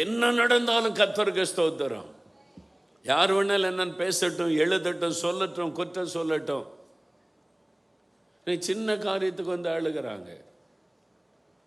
என்ன நடந்தாலும் கத்தருக்கு ஸ்தோத்திரம். யார் வேணாலும் என்னன்னு பேசட்டும் எழுதட்டும் சொல்லட்டும் குற்றம் சொல்லட்டும். நீ சின்ன காரியத்துக்கு வந்து அழுகிறாங்க.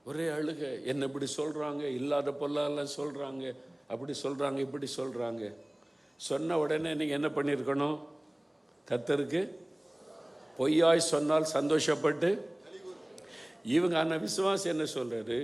ஒரே அழுக என்ன இப்படி சொல்கிறாங்க இல்லாத பொல்லாலாம் சொல்கிறாங்க அப்படி சொல்கிறாங்க இப்படி சொல்கிறாங்க சொன்ன உடனே நீங்கள் என்ன பண்ணியிருக்கணும்? கத்தருக்கு பொய்யாய் சொன்னால் சந்தோஷப்பட்டு இவங்க ஆனா விசுவாசம் என்ன சொல்கிறது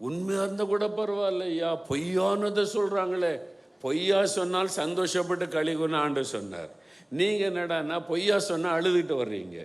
உண்மையாக இருந்தால் கூட பரவாயில்லையா? பொய்யானதை சொல்கிறாங்களே பொய்யா சொன்னால் சந்தோஷப்பட்டு கழிவுன்னு ஆண்டு சொன்னார். நீங்கள் என்னடான்னா பொய்யா சொன்னால் அழுதுகிட்டு வர்றீங்க.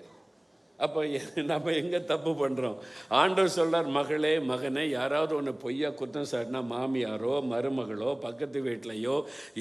அப்போ நம்ம எங்கே தப்பு பண்ணுறோம் ஆண்டவர் சொல்கிறார் மகளே மகனே யாராவது ஒன்று பொய்யா குற்றம் சாட்டினா மாமியாரோ மருமகளோ பக்கத்து வீட்லையோ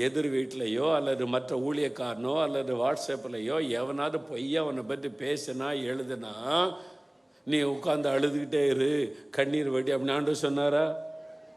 எதிர் வீட்லையோ அல்லது மற்ற ஊழியக்காரனோ அல்லது வாட்ஸ்அப்லையோ எவனாவது பொய்யா உன்னை பற்றி பேசினா எழுதுனா நீ உட்காந்து அழுதுகிட்டே இரு கண்ணீர் வடி. அப்படின்னு ஆண்டவர் சொன்னாரா?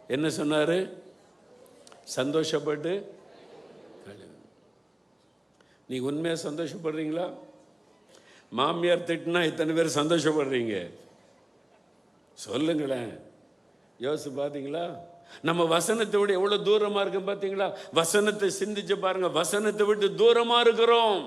என்ன சொன்னார்? சந்தோஷப்பட்டு. நீங்கள் நீ உண்மையாக சந்தோஷப்படுறீங்களா? மாமியார் திட்டினா இத்தனை பேர் சந்தோஷப்படுறீங்க. சொல்லுங்களேன். யோசிச்சு பார்த்தீங்களா நம்ம வசனத்தை விட எவ்வளோ தூரமாக இருக்கும் பார்த்தீங்களா வசனத்தை சிந்திச்சு பாருங்கள் வசனத்தை விட்டு தூரமாக இருக்கிறோம்.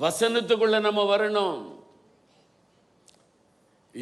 வசனத்துக்குள்ளே நம்ம வரணும்.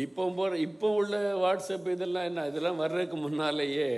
இப்போ போகிற இப்போ உள்ள வாட்ஸ்அப் இதெல்லாம் என்ன? இதெல்லாம் வர்றதுக்கு முன்னாலேயே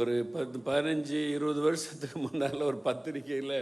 ஒரு பத்து பதினஞ்சு இருபது வருஷத்துக்கு முன்னால் ஒரு பத்திரிக்கையில்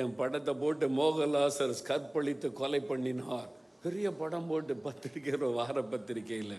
என் படத்தை போட்டு மோகலாசர் கற்பழித்து கொலை பண்ணினார். பெரிய படம் போட்டு பத்திரிக்கை ஒரு வார பத்திரிக்கையில்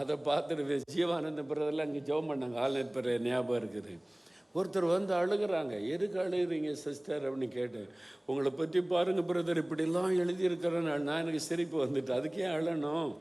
அதை பார்த்துட்டு ஜீவானந்த பிறதெல்லாம் அங்கே ஜெபம் பண்ணாங்க. ஆளுநர் பிற ஞாபகம் இருக்குது. ஒருத்தர் வந்து அழுகுறாங்க. எதுக்கு அழுகுறீங்க சிஸ்டர் அப்படின்னு கேட்டேன். உங்களை பற்றி பாருங்கள் பிரதர் இப்படிலாம் எழுதியிருக்கிறேன். நான் எனக்கு சிரிப்பு வந்துட்டு அதுக்கே அழணும்?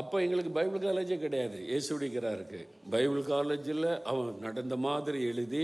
அப்போ எங்களுக்கு பைபிள் காலேஜே கிடையாது. இயேசுடிக்கிறாருக்கு பைபிள் காலேஜில் அவன் நடந்த மாதிரி எழுதி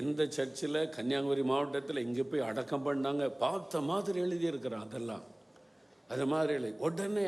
எந்த சர்ச்சில் கன்னியாகுமரி மாவட்டத்தில் இங்கே போய் அடக்கம் பண்ணாங்க. பார்த்த மாதிரி எழுதியிருக்கிறான் அதெல்லாம். அது மாதிரி இல்லை. உடனே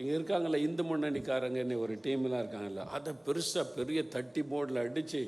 இங்கே இருக்காங்கல்ல இந்து முன்னணிக்காரங்கன்னு ஒரு டீம்லாம் இருக்காங்கல்ல அதை பெருசாக பெரிய தட்டி போர்டில் அடித்து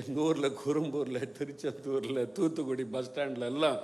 எங்கள் ஊரில் குறும்பூரில் திருச்செந்தூரில் தூத்துக்குடி பஸ் ஸ்டாண்டில் எல்லாம்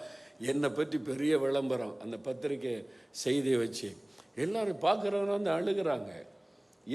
என்னை பற்றி பெரிய விளம்பரம் அந்த பத்திரிக்கை செய்தியை வச்சு. எல்லோரும் பார்க்குறவங்க வந்து அழுகுறாங்க.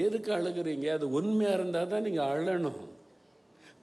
எதுக்கு அழுகுறீங்க? அது உண்மையாக இருந்தால் தான் நீங்கள் அழணும்.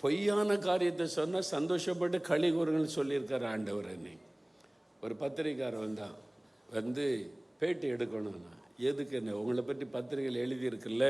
பொய்யான காரியத்தை சொன்னால் சந்தோஷப்பட்டு களி கூறுங்கன்னு சொல்லியிருக்காரு ஆண்டவர் என்னை ஒரு பத்திரிக்காரர் வந்தான். வந்து பேட்டி எடுக்கணும்னா எதுக்கு என்ன? உங்களை பற்றி பத்திரிகையில் எழுதியிருக்குல்ல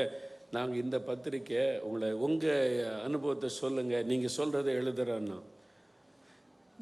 நாங்கள் இந்த பத்திரிக்கை உங்களை உங்கள் அனுபவத்தை சொல்லுங்கள் நீங்கள் சொல்கிறத எழுதுறேன்னா நான்.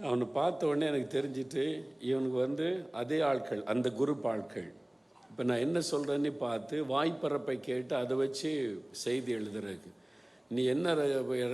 அவனை பார்த்த உடனே எனக்கு தெரிஞ்சிட்டு இவனுக்கு வந்து அதே ஆட்கள் அந்த குரூப் ஆட்கள். இப்போ நான் என்ன சொல்கிறேன்னு பார்த்து வாய்ப்பரப்பை கேட்டு அதை வச்சு செய்தி எழுதுறதுக்கு. நீ என்ன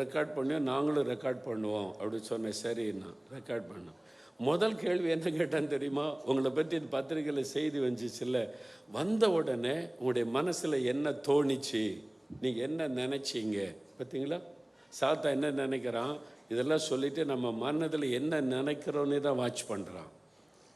ரெக்கார்ட் பண்ணியோ நாங்களும் ரெக்கார்ட் பண்ணுவோம் அப்படின்னு சொன்னேன். சரிண்ணா ரெக்கார்ட் பண்ணோம். முதல் கேள்வி என்ன கேட்டான்னு தெரியுமா? உங்களை பற்றி இந்த பத்திரிக்கையில் செய்தி வந்துச்சுல்ல. வந்த உடனே உங்களுடைய மனசில் என்ன தோணிச்சு? நீங்கள் என்ன நினைச்சீங்க? பார்த்தீங்களா சாத்தா என்ன நினைக்கிறான்? இதெல்லாம் சொல்லிட்டு நம்ம மனதில் என்ன நினைக்கிறோன்னே தான் வாட்ச் பண்ணுறான்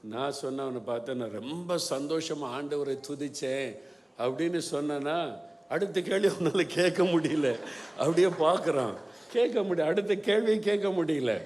நான் சொன்னவனை பார்த்து நான் ரொம்ப சந்தோஷமாக ஆண்டவரை துதித்தேன் அப்படின்னு சொன்னேன்னா அடுத்த கேள்வி அவனால் கேட்க முடியல. அப்படியே பார்க்குறான். கேட்க முடியல அடுத்த கேள்வியை கேட்க முடியல.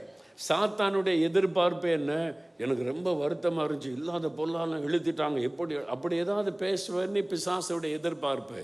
சாத்தானுடைய எதிர்பார்ப்பு என்ன? எனக்கு ரொம்ப வருத்தமாக இருந்துச்சு. இல்லாத பொருளாலாம் இழுத்துட்டாங்க. எப்படி அப்படி ஏதாவது பேசுவேன்னு பிசாசுடைய எதிர்பார்ப்பு.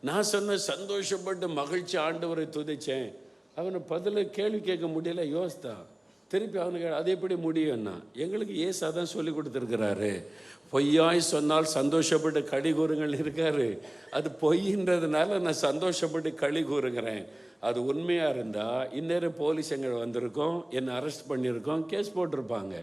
நான் சொன்ன சந்தோஷப்பட்டு மகிழ்ச்சி ஆண்டவரை துதிச்சேன். அவனை பதில கேள்வி கேட்க முடியல யோசித்தான் திருப்பி அவனுக்கு அது எப்படி முடியும்னா எங்களுக்கு ஏசு அதான் சொல்லி கொடுத்துருக்கிறாரு. பொய்யாய் சொன்னால் சந்தோஷப்பட்டு களி கூறுங்கள் இருக்காரு. அது பொய்ன்றதுனால நான் சந்தோஷப்பட்டு களி கூறுகிறேன் அது உண்மையாக இருந்தால் இந்நேரம் போலீஸ் எங்கே வந்திருக்கோம் என்னை அரெஸ்ட் பண்ணியிருக்கோம் கேஸ் போட்டிருப்பாங்க.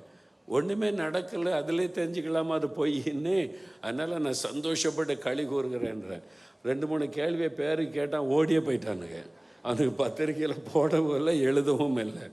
ஒன்றுமே நடக்கலை அதிலே தெரிஞ்சுக்கலாமா அது பொய்ன்னு? அதனால் நான் சந்தோஷப்பட்டு களி கூறுகிறேன்றேன். ரெண்டு மூணு கேள்வியை பேர் கேட்டால் ஓடியே போயிட்டானுங்க. அவனுக்கு பத்திரிக்கையில் போடவும் இல்லை எழுதவும் இல்லை.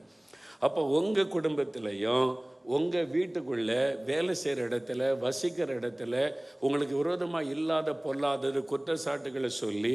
அப்போ உங்கள் குடும்பத்திலையும் உங்கள் வீட்டுக்குள்ளே வேலை செய்கிற இடத்துல வசிக்கிற இடத்துல உங்களுக்கு விரோதமாக இல்லாத பொல்லாதது குற்றச்சாட்டுகளை சொல்லி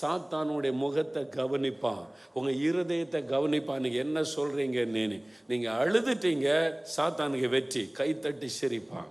சாத்தானுடைய முகத்தை கவனிப்பான் உங்கள் இருதயத்தை கவனிப்பான் நீங்கள் என்ன சொல்கிறீங்கன்னு நீங்கள் அழுதுட்டீங்க சாத்தானுக்கு வெற்றி. கைத்தட்டி சிரிப்பான்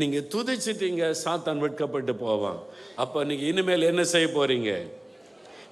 நீங்கள் துதிச்சிட்டீங்க சாத்தான் வெட்கப்பட்டு போவான். அப்போ நீங்கள் இனிமேல் என்ன செய்ய போகிறீங்க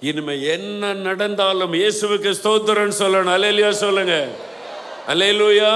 இனிமே என்ன நடந்தாலும் இயேசுவுக்கு ஸ்தோத்திரம்னு சொல்லணும். அலையிலையா சொல்லுங்க. அலையிலுயா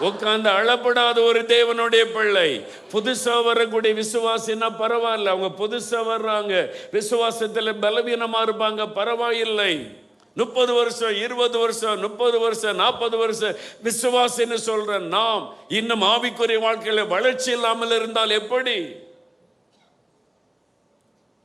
உட்காந்து அழப்படாத ஒரு தேவனுடைய பிள்ளை. புதுசா வரக்கூடிய விசுவாசினா பரவாயில்ல. அவங்க புதுசா வர்றாங்க. விசுவாசத்துல பலவீனமா இருப்பாங்க. பரவாயில்லை. முப்பது வருஷம் இருபது வருஷம் முப்பது வருஷம் நாற்பது வருஷம். விசுவாசின்னு சொல்கிறேன் நாம் இன்னும் ஆவிக்குரிய வாழ்க்கையில வளர்ச்சி இல்லாமல் இருந்தால் எப்படி?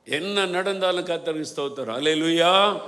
என்ன நடந்தாலும் கத்தருக்கு ஸ்தோத்திரம். அலையிலுயா